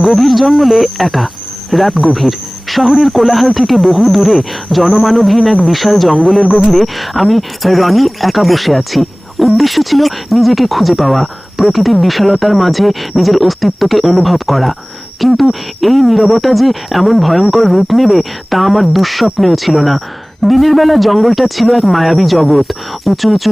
গভীর জঙ্গলে একা, রাত গভীর। শহরের কোলাহল থেকে বহু দূরে জনমানবহীন এক বিশাল জঙ্গলের গভীরে আমি রনি একা বসে আছি। উদ্দেশ্য ছিল নিজেকে খুঁজে পাওয়া, প্রকৃতির বিশালতার মাঝে নিজের অস্তিত্বকে অনুভব করা। কিন্তু এই নীরবতা যে এমন ভয়ঙ্কর রূপ নেবে তা আমার দুঃস্বপ্নেও ছিল না। দিনের বেলা জঙ্গলটা ছিল এক মায়াবী জগৎ। উঁচু উঁচু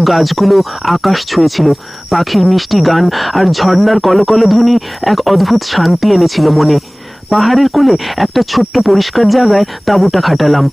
গাছগুলো আকাশ ছুঁয়েছিল। পাখির মিষ্টি গান আর ঝর্ণার কলকলধ্বনি এক অদ্ভুত শান্তি এনেছিল মনে। পাহাড়ের কোলে একটা ছোট্ট পরিষ্কার জায়গায় তাঁবুটা খাটালাম।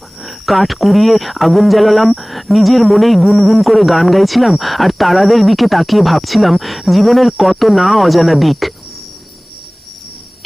কাঠ কুড়িয়ে আগুন জ্বালালাম। নিজের মনেই গুনগুন করে গান গাইছিলাম আর তারাদের দিকে তাকিয়ে ভাবছিলাম, জীবনের কত না অজানা দিক।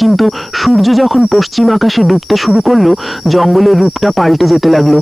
কিন্তু সূর্য যখন পশ্চিম আকাশে ডুবতে শুরু করল, জঙ্গলের রূপটা পাল্টে যেতে লাগল।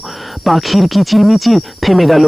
পাখির কিচিরমিচির থেমে গেল।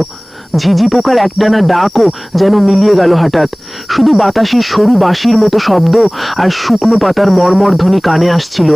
ঝিঝি পোকার একটানা ডাকও যেন মিলিয়ে গেল হঠাৎ। শুধু বাতাসের সরু বাঁশির মতো শব্দ আর শুকনো পাতার মর্মর ধ্বনি কানে আসছিল।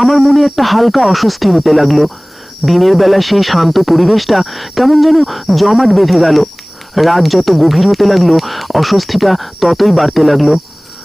আমার মনে একটা হালকা অস্বস্তি হতে লাগল। দিনের বেলা সেই শান্ত পরিবেশটা কেমন যেন জমাট বেঁধে গেল। রাত যত গভীর হতে লাগল, অস্বস্তিটা ততই বাড়তে লাগল।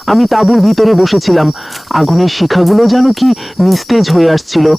আমি তাঁবুর ভিতরে বসেছিলাম। আগুনের শিখাগুলো যেন কি নিস্তেজ হয়ে আসছিল।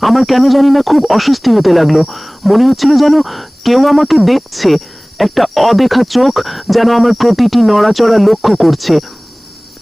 আমার কেন জানি না খুব অস্বস্তি হতে লাগল। মনে হচ্ছিল যেন কেউ আমাকে দেখছে। একটা অদেখা চোখ যেন আমার প্রতিটি নড়াচড়া লক্ষ্য করছে।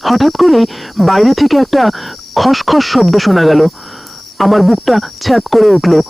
হঠাৎ করেই বাইরে থেকে একটা খসখস শব্দ শোনা গেল। আমার বুকটা ছ্যাত করে উঠল।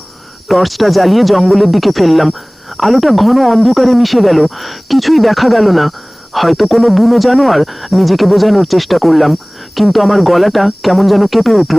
টর্চটা জ্বালিয়ে জঙ্গলের দিকে ফেললাম। আলোটা ঘন অন্ধকারে মিশে গেল। কিছুই দেখা গেল না। হয়তো কোনো বুনো জানোয়ার নিজেকে বোঝানোর চেষ্টা করলাম, কিন্তু আমার গলাটা কেমন যেন কেঁপে উঠল।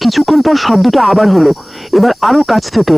কিছুক্ষণ পর শব্দটা আবার হলো। এবার আরও কাছ থেকে।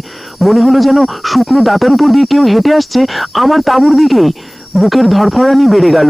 মনে হলো যেন শুকনো দাতার উপর দিয়ে কেউ হেঁটে আসছে, আমার তাঁবুর দিকেই। বুকের ধরফরানি বেড়ে গেল।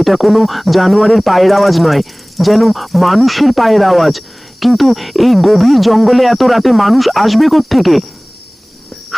এটা কোনো জানোয়ারের পায়ের আওয়াজ নয়, যেন মানুষের পায়ের আওয়াজ। কিন্তু এই গভীর জঙ্গলে এত রাতে মানুষ আসবে থেকে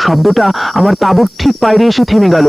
শব্দটা আমার তাঁবুর ঠিক বাইরে এসে থেমে গেল।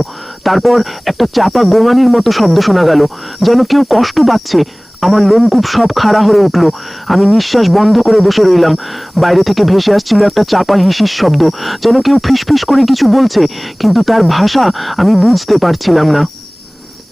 তারপর একটা চাপা গোঙানির মতো শব্দ শোনা গেল। যেন কেউ কষ্ট পাচ্ছে। আমার লোমকূপ সব খাড়া হয়ে উঠল। আমি নিঃশ্বাস বন্ধ করে বসে রইলাম। বাইরে থেকে ভেসে আসছিল একটা চাপা হিসির শব্দ। যেন কেউ ফিসফিস করে কিছু বলছে, কিন্তু তার ভাষা আমি বুঝতে পারছিলাম না।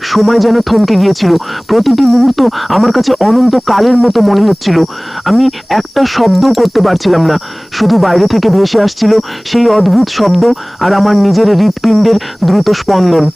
সময় যেন থমকে গিয়েছিল। প্রতিটি মুহূর্ত আমার কাছে অনন্ত কালের মতো মনে হচ্ছিল। আমি একটা শব্দ করতে পারছিলাম না। শুধু বাইরে থেকে ভেসে আসছিল সেই অদ্ভুত শব্দ আর আমার নিজের হৃৎপিণ্ডের দ্রুত স্পন্দন।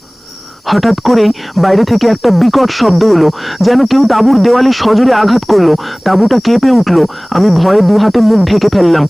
হঠাৎ করেই বাইরে থেকে একটা বিকট শব্দ হলো যেন কেউ তাঁবুর দেওয়ালে সজোরে আঘাত করল। তাঁবুটা কেঁপে উঠল। আমি ভয়ে দু হাতে মুখ ঢেকে ফেললাম।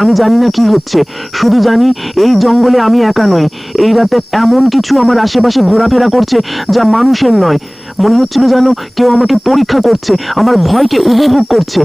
আমি জানি না কি হচ্ছে। শুধু জানি এই জঙ্গলে আমি একা নই। এই রাতে এমন কিছু আমার আশেপাশে ঘোরাফেরা করছে যা মানুষের নয়। মনে হচ্ছিল যেন কেউ আমাকে পরীক্ষা করছে, আমার ভয়কে উপভোগ করছে।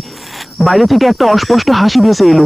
বাইরে থেকে একটা অস্পষ্ট হাসি ভেসে এলো।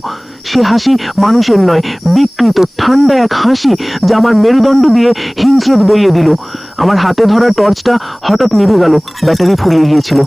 সে হাসি মানুষের নয়, বিকৃত, ঠান্ডা এক হাসি যা আমার মেরুদণ্ড দিয়ে হিংস্রোত বইয়ে দিল। আমার হাতে ধরা টর্চটা হঠাৎ নিভে গেল, ব্যাটারি ফুরিয়ে গিয়েছিল।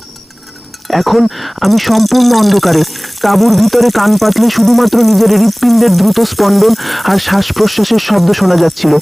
এখন আমি সম্পূর্ণ অন্ধকারে। তাঁবুর ভিতরে কান পাতলে শুধুমাত্র নিজের হৃৎপিণ্ডের দ্রুত স্পন্দন আর শ্বাস প্রশ্বাসের শব্দ শোনা যাচ্ছিল।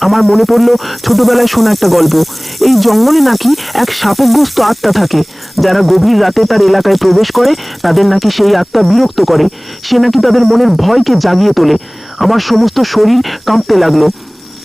আমার মনে পড়ল, ছোটবেলায় শোনা একটা গল্প। এই জঙ্গলে নাকি এক শাপগ্রস্ত আত্মা থাকে, যারা গভীর রাতে তার এলাকায় প্রবেশ করে, তাদের নাকি সেই আত্মা বিরক্ত করে। সে নাকি তাদের মনের ভয়কে জাগিয়ে তোলে। আমার সমস্ত শরীর কাঁপতে লাগল।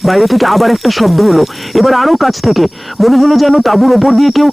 বাইরে থেকে আবার একটা শব্দ হলো। এবার আরও কাছ থেকে। মনে হলো যেন তাঁবুর ওপর দিয়ে কেউ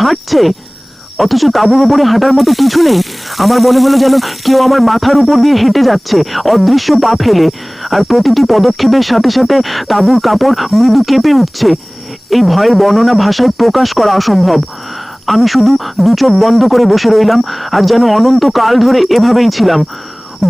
হাঁটছে। অথচ তাঁবুর ওপরে হাঁটার মতো কিছু নেই। আমার মনে হলো যেন কেউ আমার মাথার উপর দিয়ে হেঁটে যাচ্ছে, অদৃশ্য পা ফেলে। আর প্রতিটি পদক্ষেপের সাথে সাথে তাঁবুর কাপড় মৃদু কেঁপে উঠছে। এই ভয়ের বর্ণনা ভাষায় প্রকাশ করা অসম্ভব। আমি শুধু দু চোখ বন্ধ করে বসে রইলাম, আর যেন অনন্ত কাল ধরে এভাবেই ছিলাম।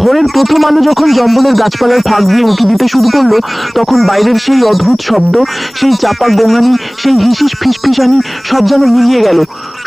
ভোরের প্রথম আলো যখন জঙ্গলের গাছপালার ফাঁক দিয়ে উঁকি দিতে শুরু করল, তখন বাইরের সেই অদ্ভুত শব্দ, সেই চাপা গোঙানি সেই হিসিস ফিসফিসানি সব যেন মিলিয়ে গেল।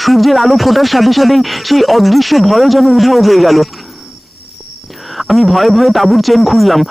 সূর্যের আলো ফোটার সাথে সাথেই সেই অদৃশ্য ভয়ও যেন উধাও হয়ে গেল। আমি ভয়ে ভয়ে তাঁবুর চেন খুললাম।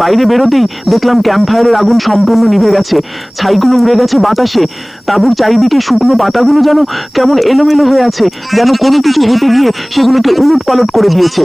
বাইরে বেরোতেই দেখলাম ক্যাম্পফায়ারের আগুন সম্পূর্ণ নিভে গেছে। ছাইগুলো উড়ে গেছে বাতাসে। তাঁবুর চারিদিকে শুকনো পাতাগুলো যেন কেমন এলোমেলো হয়ে আছে, যেন কোনো কিছু হেঁটে গিয়ে সেগুলোকে উলট পালট করে দিয়েছে।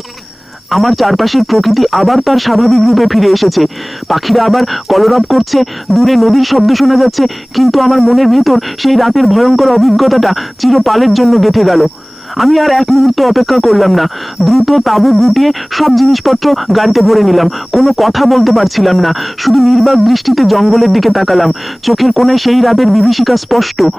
আমার চারপাশের প্রকৃতি আবার তার স্বাভাবিক রূপে ফিরে এসেছে। পাখিরা আবার কলরব করছে, দূরে নদীর শব্দ শোনা যাচ্ছে, কিন্তু আমার মনের ভেতর সেই রাতের ভয়ঙ্কর অভিজ্ঞতাটা চিরপালের জন্য গেঁথে গেল। আমি আর এক মুহূর্ত অপেক্ষা করলাম না। দ্রুত তাঁবু গুটিয়ে সব জিনিসপত্র গাড়িতে ভরে নিলাম। কোনো কথা বলতে পারছিলাম না। শুধু নির্বাক দৃষ্টিতে জঙ্গলের দিকে তাকালাম। চোখের কোণায় সেই রাতের বিভীষিকা স্পষ্ট।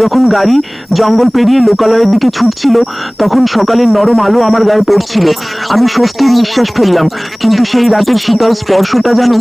যখন গাড়ি জঙ্গল পেরিয়ে লোকালয়ের দিকে ছুটছিল, তখন সকালের নরম আলো আমার গায়ে পড়ছিল। আমি স্বস্তির নিঃশ্বাস ফেললাম, কিন্তু সেই রাতের শীতল স্পর্শটা যেন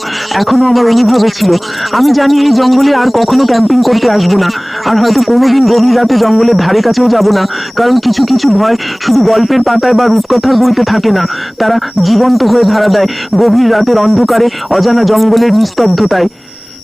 এখনও আমার অনুভবে ছিল। আমি জানি এই জঙ্গলে আর কখনো ক্যাম্পিং করতে আসব না, আর হয়তো কোনোদিন গভীর রাতে জঙ্গলের ধারে কাছেও যাব না, কারণ কিছু কিছু ভয় শুধু গল্পের পাতায় বা রূপকথার বইতে থাকে না, তারা জীবন্ত হয়ে ধারা দেয় গভীর রাতের অন্ধকারে অজানা জঙ্গলের নিস্তব্ধতায়।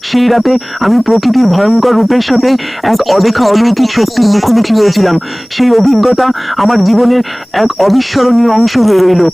সেই রাতে আমি প্রকৃতির ভয়ঙ্কর রূপের সাথে এক অদেখা অলৌকিক শক্তির মুখোমুখি হয়েছিলাম। সেই অভিজ্ঞতা আমার জীবনের এক অবিস্মরণীয় অংশ হয়ে রইল।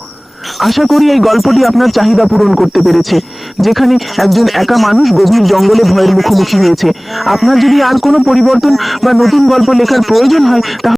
আশা করি এই গল্পটি আপনার চাহিদা পূরণ করতে পেরেছে, যেখানে একজন একা মানুষ গভীর জঙ্গলে ভয়ের মুখোমুখি হয়েছে। আপনার যদি আর কোনো পরিবর্তন বা নতুন গল্প লেখার প্রয়োজন হয়, তাহলে